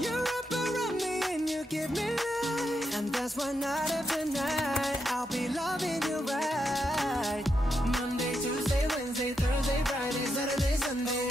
You wrap around me and you give me life. And that's why night after night, I'll be loving you right. Monday, Tuesday, Wednesday, Thursday, Friday, Saturday, Sunday.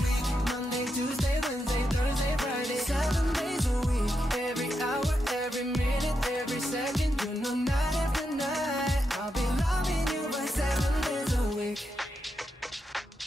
Monday, Tuesday, Wednesday, Thursday, Friday. Seven days a week. Every hour, every minute, every second. You know, night after night, I'll be loving you right seven days a week.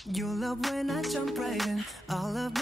You love when I jump right in. All of me,